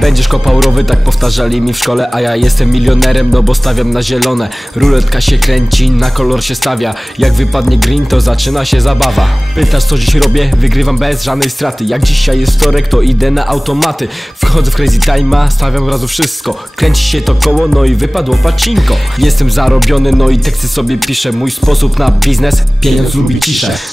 Będziesz kopał rowy, tak powtarzali mi w szkole A ja jestem milionerem, no bo stawiam na zielone. Ruletka się kręci, na kolor się stawia. Jak wypadnie green, to zaczyna się zabawa. Pytasz co dziś robię? Wygrywam bez żadnej straty. Jak dzisiaj jest wtorek, to idę na automaty. Wchodzę w crazy time'a, stawiam razu wszystko. Kręci się to koło, no i wypadło pacinko. Jestem zarobiony, no i teksty sobie piszę. Mój sposób na biznes, pieniądz lubi ciszę.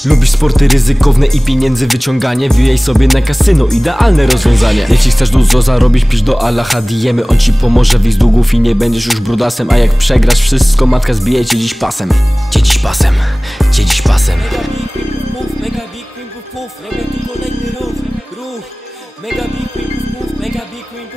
Lubisz sporty ryzykowne i pieniędzy wyciąganie? Wbijaj sobie na kasyno, idealne rozwiązanie. Jeśli chcesz dużo zarobić, pisz do Allaha diemy On ci pomoże wyjść z długów i nie będziesz już brudasem. A jak przegrasz wszystko, matka zbije cię dziś pasem. Cię dziś pasem, cię dziś pasem. Mega big queen puf puf, robię tu kolejny ruch, ruch Mega big queen puf puf, mega big queen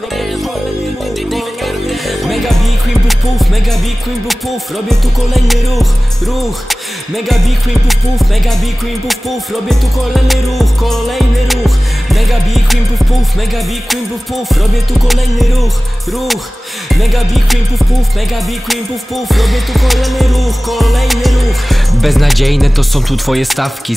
robię tu kolejny ruch Mega big queen puf puf, mega big queen puf puf, robię tu kolejny ruch, ruch Mega big queen puf puf, mega big queen puf puf, robię tu kolejny ruch, kolejny ruch Mega big queen puf puf, mega big queen puf. Puf, robię tu kolejny ruch, ruch. Mega big queen puf puf, mega big queen puf. Puf, robię tu kolejny ruch, kolejny ruch. Beznadziejne to są tu twoje stawki.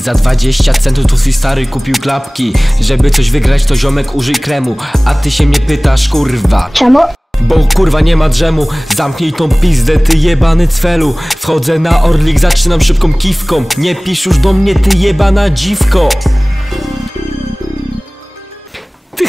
Za 20 centów tu twój stary kupił klapki. Żeby coś wygrać to ziomek użyj kremu. A ty się mnie pytasz kurwa. Czemu? Bo kurwa nie ma drzemu. Zamknij tą pizdę ty jebany cwelu Wchodzę na orlik zaczynam szybką kiwką. Nie pisz już do mnie ty jebana dziwko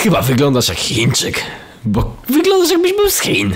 chyba wyglądasz jak Chińczyk Bo wyglądasz jakbyś był z Chin